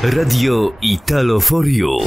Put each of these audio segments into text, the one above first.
Radio Italo for You.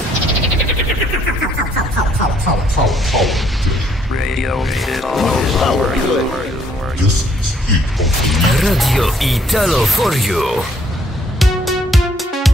Radio Italo for You.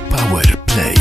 Power Play.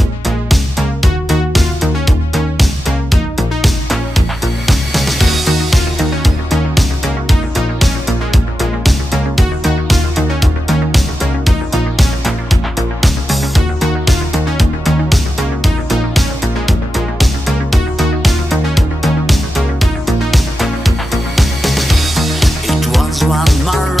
my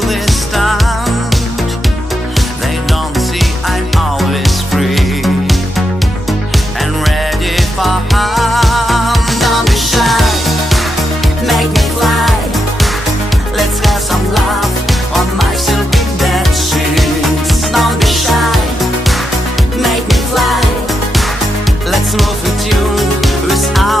For with you was out.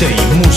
这一幕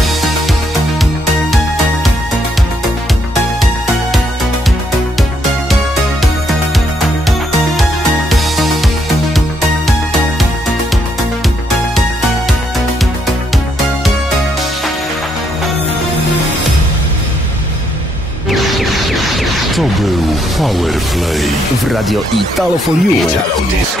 To był Powerplay w Radio Italo. Italo Disco.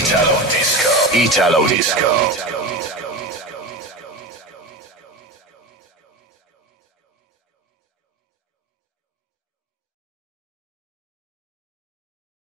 Italo Disco. Italo Disco.